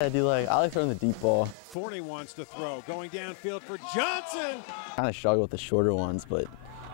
I do like, I like throwing the deep ball. Forney wants to throw, going downfield for Johnson. Kind of struggle with the shorter ones, but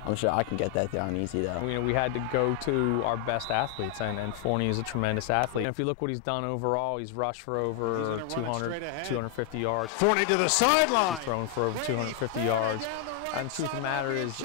I'm sure I can get that down easy though. You know, we had to go to our best athletes, and, and Forney is a tremendous athlete. And if you look what he's done overall, he's rushed for over 200, 250 yards. Forney to the sideline. He's thrown for over 250 yards. And the truth of the matter is,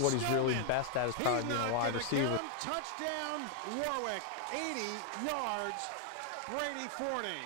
what he's really best at is probably being a wide receiver. Touchdown, Warwick, 80 yards, Brady Forney.